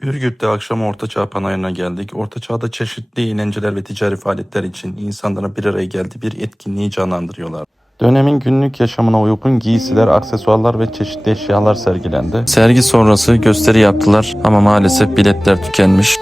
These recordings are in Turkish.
Ürgüp'te akşam Ortaçağ Panayırı'na geldik. Ortaçağ'da çeşitli eğlenceler ve ticari faaliyetler için insanların bir araya geldiği bir etkinliği canlandırıyorlar. Dönemin günlük yaşamına uygun giysiler, aksesuarlar ve çeşitli eşyalar sergilendi. Sergi sonrası gösteri yaptılar ama maalesef biletler tükenmiş.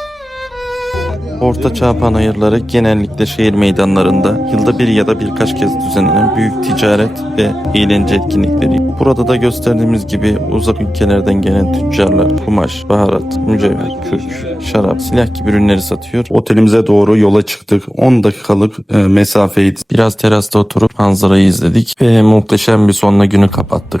Ortaçağ panayırları genellikle şehir meydanlarında yılda bir ya da birkaç kez düzenlenen büyük ticaret ve eğlence etkinlikleri. Burada da gösterdiğimiz gibi uzak ülkelerden gelen tüccarlar kumaş, baharat, mücevher, kürk, şarap, silah gibi ürünleri satıyor. Otelimize doğru yola çıktık. 10 dakikalık e, mesafeydi. Biraz terasta oturup manzarayı izledik ve muhteşem bir sonla günü kapattık.